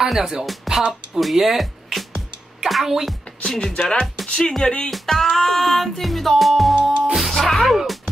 안녕하세요. 파뿌리의 강호이 신진자라 진렬이 담채입니다.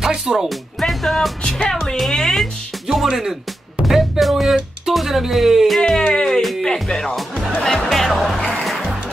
다시 돌아온 random challenge 요번에는 빼빼로에 도전합니다. 예이 빼빼로 빼빼로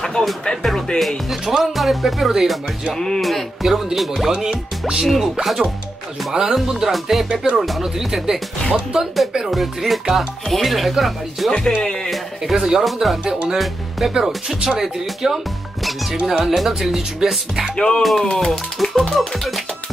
가까운 빼빼로 데이 조만간에 빼빼로 데이란 말이죠. 음 네. 여러분들이 뭐 연인, 친구, 가족 아주 많은 분들한테 빼빼로를 나눠 드릴 텐데 어떤 빼빼로를 드릴까 고민을 할 거란 말이죠. 헤헤. 네, 그래서 여러분들한테 오늘 빼빼로 추천해 드릴 겸 아주 재미난 random challenge 준비했습니다. 요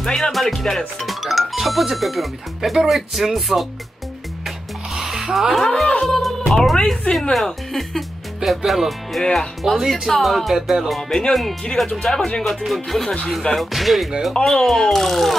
나 이런 말을 기다렸어 자, 첫 번째 빼빼로입니다. 빼빼로의 정석. 아, 오리지널 빼빼로. 예 오리지널 맛있겠다. 빼빼로. 어, 매년 길이가 좀 짧아지는 것 같은 건 기분 탓인가요? 분열인가요? 어?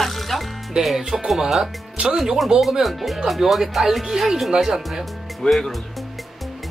네, 초코맛. 저는 이걸 먹으면 뭔가 묘하게 딸기 향이 좀 나지 않나요? 왜 그러죠?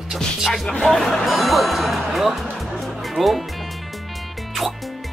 어쩌지? 아, 어? 두 번째는요. 그럼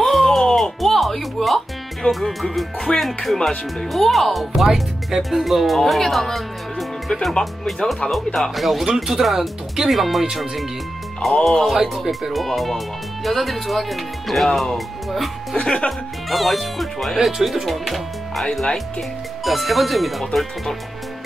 어, 우와 이게 뭐야? 이거 그 그 그 쿠앤크 맛입니다 이거 우와 화이트 빼빼로. 어. 별게 다 나왔네요. 요즘 그 빼빼로 막뭐 이상한 거 다 나옵니다 약간 우둘투둘한 도깨비 방망이처럼 생긴 어 화이트 빼빼로. 와와 와 여자들이 좋아하겠네요. 야. 뭐요? 나 와이스콜 좋아해. 네, 저희도 좋아합니다. I like it. 자, 세 번째입니다. 어덜터덜.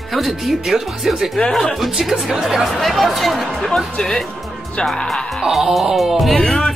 세 번째, 니, 네가 좀 하세요, 세. 네. 눈치껏 세 번째 내가 세 번째. 세 번째. 자. 아. 네 어.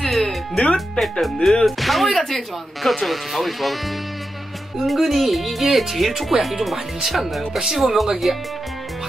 느 늪, 빼빼, 늪. 강호이가 제일 좋아하는 거. 그렇죠, 그렇죠. 강호이 좋아하거든요. 은근히 이게 제일 초코 양이 좀 많지 않나요? 딱 씹으면 뭔가 이게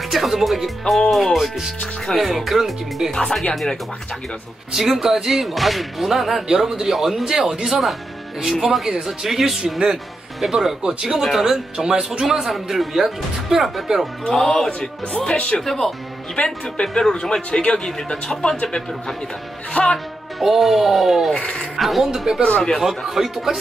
확짝하면서 뭔가 이게 어 이렇게 씩씩하면서. 네, 그런 느낌인데. 바삭이 아니라 이렇게 막작이라서. 지금까지 뭐 아주 무난한 여러분들이 언제 어디서나 음. 슈퍼마켓에서 즐길 수 있는 빼빼로였고 지금부터는 정말 소중한 사람들을 위한 좀 특별한 빼빼로. 아 그렇지. special. 대박. 이벤트 빼빼로로 정말 제격인 일단 첫 번째 빼빼로 갑니다. 핫! 오 아몬드 빼빼로랑 거. 거의 똑같이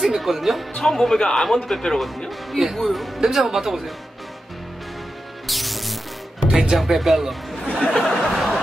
생겼거든요? 처음 보니까 아몬드 빼빼로거든요? 이게 예. 뭐예요? 냄새 한번 맡아보세요 된장 빼빼로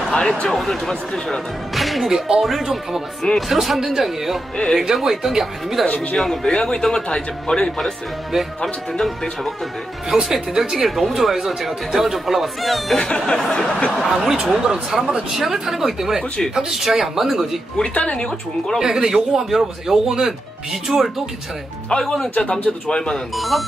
말했죠 오늘 정말 special하다 한국의 얼을 좀 담아봤어요 음. 새로 산 된장이에요 예, 예. 냉장고에 있던 게 아닙니다 여러분 싱싱한 거 냉장고 있던 건 다 이제 버려 버렸어요 네 담채 된장 되게 잘 먹던데 평소에 된장찌개를 너무 좋아해서 제가 된장을 좀 발라봤어요. 아무리 좋은 거라도 사람마다 취향을 타는 거기 때문에 그치. 담채 씨 취향이 안 맞는 거지. 우리 딴엔 이거 좋은 거라고 예, 근데 요거 한번 열어보세요. 요거는 비주얼도 괜찮아요. 아 이거는 진짜 담채도 좋아할 만한 거 다섯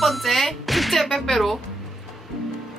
번째 특제 빼빼로.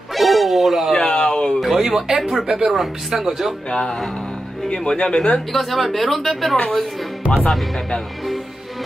오라. 야, 어. 거의 뭐 애플 빼빼로랑 비슷한 거죠? 야 이게 뭐냐면은 이거 제발 메론 빼빼로라고 해주세요. 와사비 빼빼로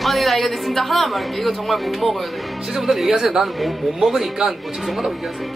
아니 나 이거 근데 진짜 하나 말할게. 이거 정말 못 먹어야 돼. 시즌부터 얘기하세요. 나는 못, 못 먹으니까 뭐 죄송하다고 얘기하세요.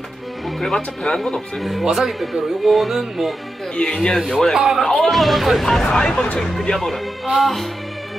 뭐 그래봤자 변한 건 없어요 와사비 빼빼로. 요거는 뭐 네. 이 인연은 영원하게 아, 어, 다 아이 멍청이 그리야 보라 아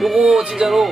요거 진짜로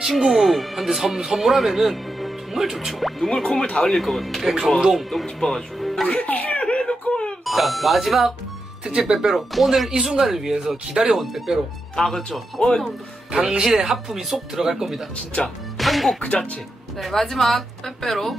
친구한테 선, 선물하면은 정말 좋죠. 눈물 콧물 다 흘릴 거거든 네, 너무 좋아. 감동. 너무 기뻐가지고 해놓고 자 마지막 특집 빼빼로. 오늘 이 순간을 위해서 기다려온 빼빼로. 아 그렇죠 오늘 나온다. 당신의 하품이 쏙 들어갈 겁니다. 진짜 한국 그 자체 네 마지막 빼빼로.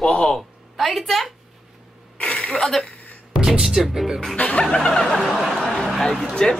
와 딸기잼? 아, 네. 김치잼 빼빼로. 딸기잼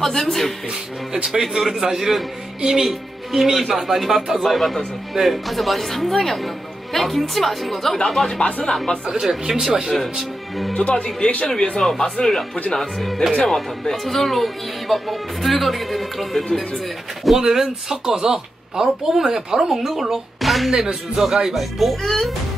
아 냄새. 이렇게 저희 둘은 사실은 이미 이미 마- 많이 맡아서. 쌀 받아서 네. 아 진짜 맛이 상상이 안 난다. 아. 김치 마신 거죠? 나도 아직 맛은 안 봤어 아 그죠 김치 맛이죠 네. 김치 맛. 저도 아직 리액션을 위해서 맛을 보진 않았어요 냄새만 네. 맡았는데 아, 저절로 이막 뭐 부들거리게 되는 그런 냄새. 냄새. 오늘은 섞어서 바로 뽑으면 그냥 바로 먹는 걸로. 안 내면 순서 가위바위보.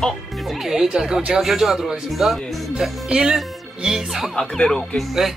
어 오케이 자 그럼 제가 결정하도록 하겠습니다. 예. 자 1, 2, 3. 아 그대로 오케이 네.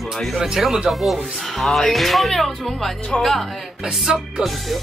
뭐, 알겠어 그러면 제가 먼저 한번 뽑아보겠습니다. 아 아, 이게 처음이라고 좋은 거 아니니까. 처음. 예. 네, 섞어주세요.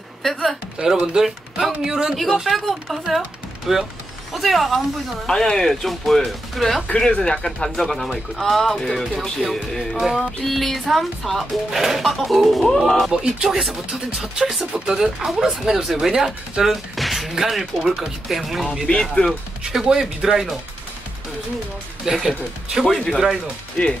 됐어. 자 여러분들 확률은 이거 오- 빼고 하세요. 왜요? 어차피 안 보이잖아요. 아니 아니 좀 보여요 그래요? 그래서 약간 단서가 남아 있거든요 아 오케이 예, 오케이 오케이 오케이. 예. 어, 1, 2, 3, 4, 5, 6. 아, 어. 아, 뭐 이쪽에서부터든 저쪽에서부터든 아무런 상관이 없어요. 왜냐? 저는 중간을 뽑을 거기 아, 때문입니다. mid 최고의 mid laner. 하세요. 네. 최고의. mid laner 예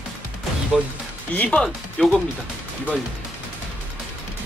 2번입니다. 2번 요겁니다 2번입니다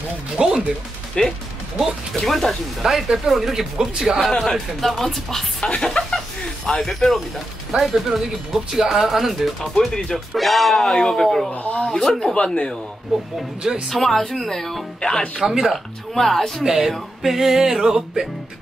무, 무거운데요? 예? 무거운데요? 기분 탓입니다 나의 빼빼로는 이렇게 무겁지가 않을 텐데. 나 먼저 봤어. 아 빼빼로입니다 나의 빼빼로는 이렇게 무겁지가 아- 않은데요. 아 보여드리죠 야 이거 빼빼로 아, 이걸 아쉽네요. 뽑았네요 뭐, 뭐 문제가 있어. 정말 아쉽네요. 야 자, 갑니다. 정말 아쉽네요. 빼빼로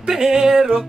빼빼로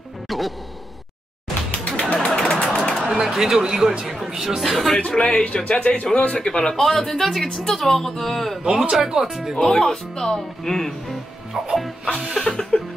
난 개인적으로 이걸 제일 뽑기 싫었어요. Congratulation. 제가 제일 정성스럽게 발랐고. 아, 나 된장찌개 진짜 좋아하거든. 너무 아, 짤것 같은데. 어, 너무 이거- 아쉽다. 음.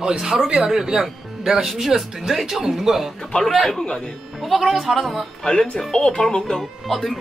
어, 이 사루비아를 그냥 내가 심심해서 된장에 찍어 먹는 거야. 그 발로 그래. 밟은 거 아니에요? 오빠 그런 거 잘하잖아. 발냄새. 어, 바로 먹는다고? 아, 냄.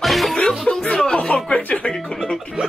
아니, 우리가 고통스러워야 돼. 어, 꽥질하게 겁나 웃기다.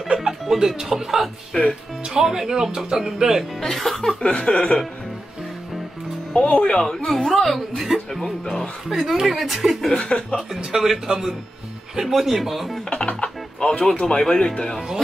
어, 근데 첫만 네. 처음에는 엄청 짰는데 어, 야. 왜 울어요, 근데? 잘 먹는다. 왜 눈물이 맺혀있는 된장을 담은 할머니의 마음. 아, 저건 더 많이 발려있다, 야. 어,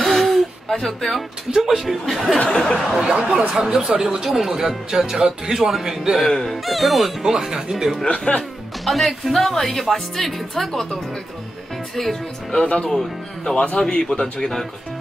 맛이 어때요? 된장 맛이에요. 어, 양파나 삼겹살 이런 거 찍어 먹는 거 제가, 제가, 제가 되게 좋아하는 편인데 네. 빼빼로는 이건 아니, 아닌데요. 아, 근데 그나마 이게 맛이 제일 괜찮을 것 같다고 생각이 들었는데. 이 세 개 중에서. 어, 나도, 나 와사비보단 저게 나을 것 같아.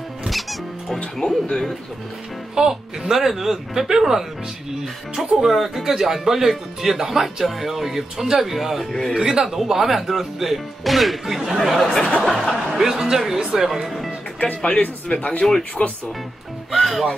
어, 잘 먹는데, 생각보다. 어, 옛날에는 빼빼로라는 음식이 초코가 끝까지 안 발려 있고 뒤에 남아 있잖아요. 이게 손잡이가. 예, 예. 그게 난 너무 마음에 안 들었는데 오늘 그 이유를 알았어요. 왜 손잡이가 있어야만 했는지. 끝까지 발려 있었으면 당신 오늘 죽었어. 와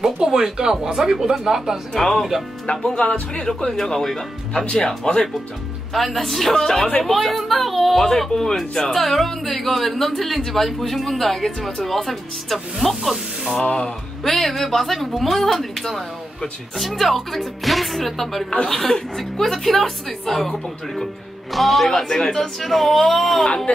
먹고 보니까 와사비보단 나았다는 생각이 아, 듭니다. 나쁜 거 하나 처리해줬거든요, 강호이가. 담채야, 와사비 뽑자. 아니, 나 진짜 와사비 못 뽑자. 먹는다고. 와사비 뽑으면 진짜. 진짜 여러분들 이거 random challenge 많이 보신 분들 알겠지만 저 와사비 진짜 못 먹거든요. 아, 왜, 왜 와사비 못 먹는 사람들 있잖아요. 그렇지. 심지어 엊그저께 비염수술 했단 말입니다. 이제 코에서 피 나올 수도 아, 있어요. 콧뻥 뚫릴 겁니다. 아, 내가- 진짜 내가 싫어. 안 돼,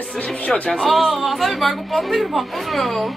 쓰십시오. 제가 아, 쓰겠습니다. 와사비 말고 번데기로 바꿔줘요.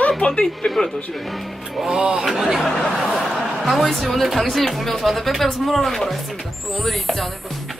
아, 번데기 빼빼로 더 싫어요. 와 할머니. 강호희 씨, 오늘 당신이 분명 저한테 빼빼로 선물하는 걸 했습니다. 오늘이 있지 않을 것입니다.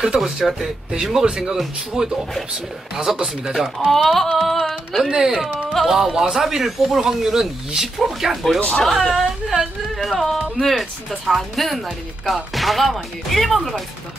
그렇다고 해서 제가 대, 대신 먹을 생각은 추후에도 없, 없습니다. 다 섞었습니다. 자. 아, 안 근데. 와 와사비를 뽑을 확률은 20%밖에 안 돼요. 진짜? 아, 안 돼, 안 돼요. 오늘 진짜 잘 안 되는 날이니까 과감하게 1번으로 가겠습니다.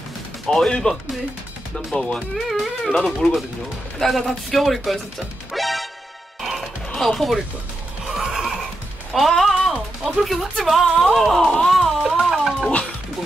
어, 1번. 네. 넘버원. 나도 모르거든요. 나, 나 다 죽여버릴 거야, 진짜. 다 엎어버릴 거야. 아, 아, 그렇게 웃지 마. 아, 아.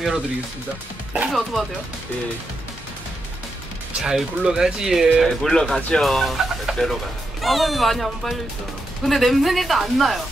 열어드리겠습니다. 이제 어떻게 봐도 돼요? 예. 잘 굴러가지 예. 잘 굴러가죠. 빼빼로가. 와사비 많이 안 발려있어요. 근데 냄새는 일단 안 나요.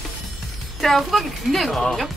제가 후각이 굉장히 높거든요.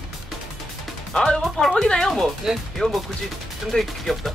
아, 이거 바로 확인해요, 뭐. 네. 이건 뭐 굳이 좀더 그게 없다.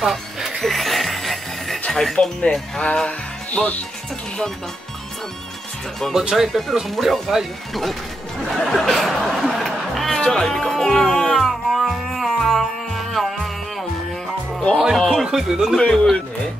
아, 잘 뽑네. 아, 뭐, 진짜 감사합니다. 뭐 저의 빼빼로 선물이라고 봐야죠. 부장 아닙니까? 오. 와, 이거 거울 거기 왜 넣는 거예요? 네.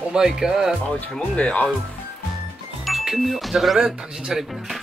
Oh my God. 아우, 잘 먹네. 아유. 좋겠네요. 자, 그러면 당신 차례입니다.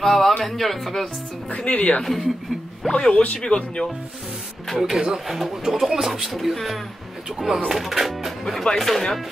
아, 마음이 한결 가벼워졌습니다. 큰일이야. 확률 50이거든요. 이렇게 해서 조금, 조금, 조금만 섞읍시다, 우리가. 음. 네, 조금만 하고. 왜 이렇게 많이 썼냐?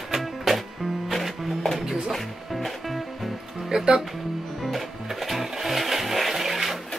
이렇게 해서. 딱,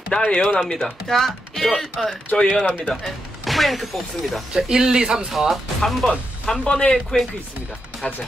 나 예언합니다. 자, 1, 어, 저 예언합니다. 네. 쿠앤크 뽑습니다. 자, 1, 2, 3, 4. 3번. 3번에 쿠앤크 있습니다. 가자.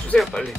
주세요, 빨리.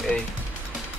오케이.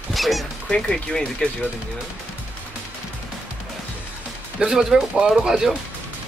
쿠앤- 쿠앤크 의 기운이 느껴지거든요. 냄새 맡지 말고 바로 가죠.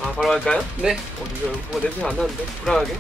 아, 바로 할까요? 네. 어, 이거 뭐가 냄새 안 나는데? 불안하게.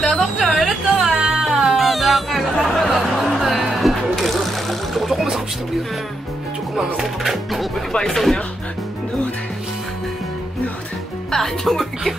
내가 섭취 알렸잖아. 내가 아까 이거. 이렇게 해서 조금, 조금만 섞읍시다, 우리가. 네, 조금만 하고. 왜 이렇게 많이 썼냐? 아, 안녕, 왜 이렇게.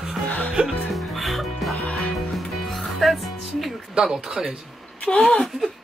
나 진짜 심리 그렇게. 난 어떡하냐, 이제.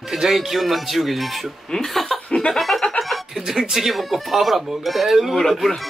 된장의 기운만 지우게 해주십시오. 응? 된장찌개 먹고 밥을 안 먹은 거야. 뭐라, 뭐라.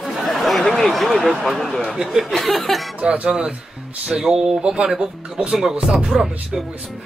오늘 형님이 기분이 좋아서 봐준 거야. 자, 저는 진짜 요번 판에 목, 그 목숨 걸고 사프를 한번 시도해 보겠습니다.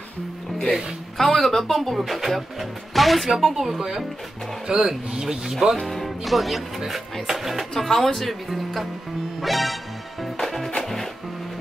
오케이. 강호이가 몇 번 뽑을 것 같아요? 강호 씨 몇 번 뽑을 거예요? 저는 2, 2번? 2번이요? 네. 알겠습니다. 전 강원 씨를 믿으니까.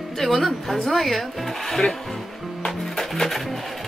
근데 이거는 단순하게 해야 돼. 그래.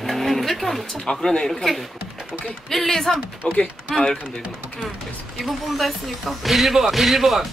음. 이렇게만 놓자. 아, 그러네. 이렇게 오케이. 하면 되고. 오케이. 1, 2, 3. 오케이. 응. 아, 이렇게 하면 되고. 오케이. 응. 됐어. 2번 뽑는다 했으니까. 1번, 1번,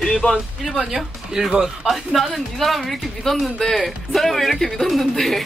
1번. 1번이요? 1번. 아니, 나는 이 사람을 이렇게 믿었는데, 이 사람을 이렇게 믿었는데.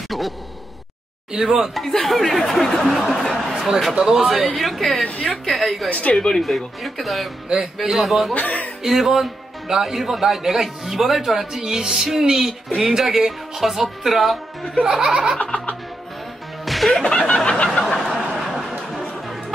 1번 이 사람을 이렇게 믿었는데. 손에 갖다 아, 넣으세요. 이렇게, 이렇게, 아, 이거, 이거. 진짜 1번입니다 이거. 이렇게 날 네, 매도한다고? 1번. 1번. 나 1번. 나 내가 2번 할 줄 알았지. 이 심리 공작에 허섭더라.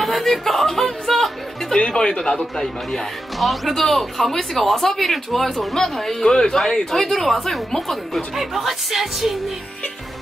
하나님 감사합니다. 1번에도 놔뒀다 이 말이야. 아 그래도 강훈 씨가 와사비를 좋아해서 얼마나 다행이에요. 그래, 다행히, 저희들은 와사비 못 먹거든요. 그렇지. 빨리 먹어주세요 주인님.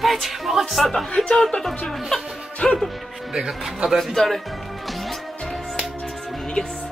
빨리 잘 먹어주세요. 찾았다. 찾았다 잠시만. 찾았다. 내가 당하다니. 진짜래. 이겼어.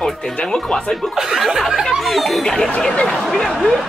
오늘 된장 먹고 와사비 먹고 그가 해지겠네 그냥.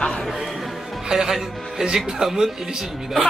아, 하얀 한식남은 일식입니다.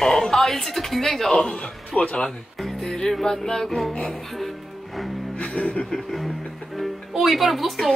어, 아 일찍도 굉장히 좋아. 어, 투어 잘하네. 그대를 만나고. 오 이빨에 묻었어.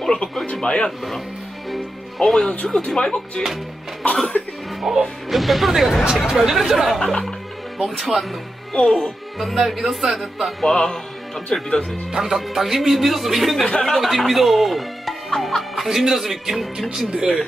오늘 헛걸지 많이 한다. 어머, 야, 저거 되게 많이 먹지. 어, 빼빼로내가 더 책임지 말자 그랬잖아. 멍청한 놈. 오, 넌 날 믿었어야 됐다. 와, 감철 믿었어야지. 당, 당, 당신 믿, 믿었으면 믿는데 뭘 당신 믿어. 당신 믿었으면 김, 김치인데.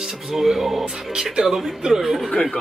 아, 진짜 무서워요. 삼킬 때가 너무 힘들어요. 그러니까.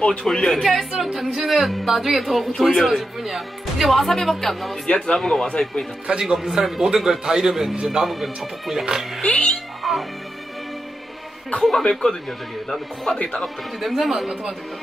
어, 이렇게 졸려네. 할수록 당신은 나중에 더 고통스러워질 뿐이야. 이제 와사비밖에 안 남았어. 니한테 남은 거 와사비 뿐이다. 가진 거 없는 사람이 모든 걸 다 잃으면 이제 남은 건 자폭뿐이다. 코가 맵거든요, 저게. 나는 코가 되게 따갑더라. 이제 냄새만 맡아봐도 될까?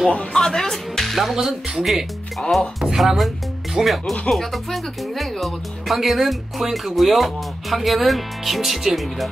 와, 아 냄새. 남은 것은 두 개. 아, 사람은 두 명. 오. 제가 또 푸잉크 굉장히 좋아하거든요. 한 개는 코잉크고요. 와. 한 개는 김치잼입니다.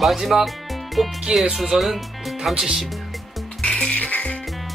마지막 뽑기의 순서는 담치씨입니다.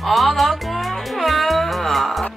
아 나도.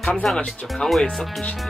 감상하시죠. 강호의 썩기신데.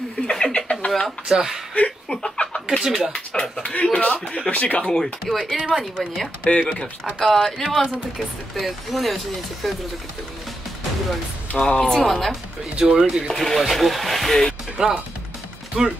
뭐야? 자, 끝입니다. 잘한다. 뭐야? 역시, 역시 강호의. 이거 1번, 2번이에요? 네, 그렇게 합시다. 아까 1번 선택했을 때 행운의 여신이 제 편을 들어줬기 때문에 이기로 하겠습니다. 아. 이 친구 맞나요? 이쪽을 이렇게 들고 가시고 네. 하나, 둘,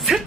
셋.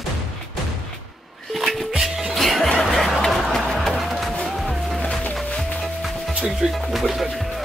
저기 저기 고거리 가지고.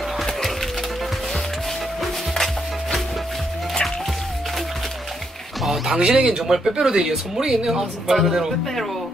아 당신에겐 정말 빼빼로 데이의 선물이겠네요. 아 진짜 말 그대로. 빼빼로.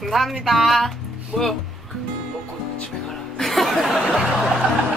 감사합니다. 뭐야? 먹고 집에 가라.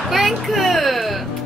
땡크.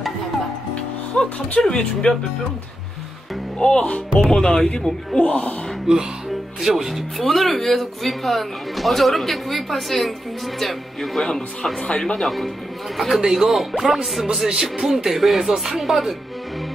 감사합니다. 어, 감치를 위해 준비한 빼빼로인데. 어, 어머나, 이게 뭡니까? 우와. 으아, 드셔보시죠. 오늘을 위해서 구입한 어제 어렵게 구입하신 김치잼. 이거 거의 한 4, 4일 만에 왔거든요. 아 근데 이거 프랑스 무슨 식품 대회에서 상 받은.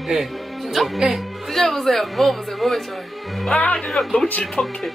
예. 진짜? 네. 드셔보세요. 먹어보세요. 몸에 좋아요. 아, 이거 너무 질퍽해.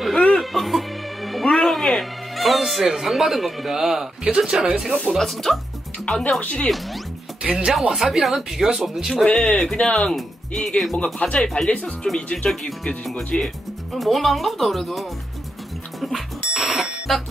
으, 물렁해. 프랑스에서 상 받은 겁니다. 괜찮지 않아요? 생각보다. 아 진짜? 아, 근데 확실히, 된장 와사비랑은 비교할 수 없는 친구예요. 네, 그냥, 이게 뭔가 과자에 발려 있어서 좀 이질적이 느껴지는 거지. 음, 먹을만한가 보다 그래도. 딱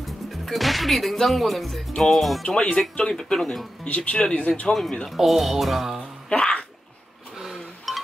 그 파프리 냉장고 냄새. 어, 정말 이색적인 빼빼로네요. 27년 인생 처음입니다. 어라.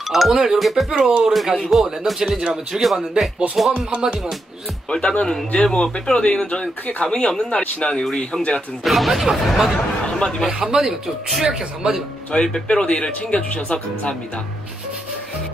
아, 오늘 이렇게 빼빼로를 가지고 random challenge를 한번 즐겨봤는데, 뭐 소감 한마디만. 해주세요. 어, 일단은 이제 뭐 빼빼로 데이는 저는 크게 감흥이 없는 날이 지난 우리 형제 같은 한마디만, 한마디만. 네, 한마디만 한마디만. 좀 축약해서 한마디만. 저희 빼빼로 데이를 챙겨주셔서 감사합니다.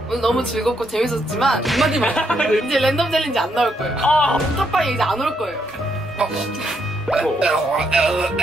오늘 너무 즐겁고 재밌었지만 한마디만. 이제 random challenge 안 나올 거예요. 아, 옥탑방에 이제 안 올 거예요. 어,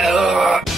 어.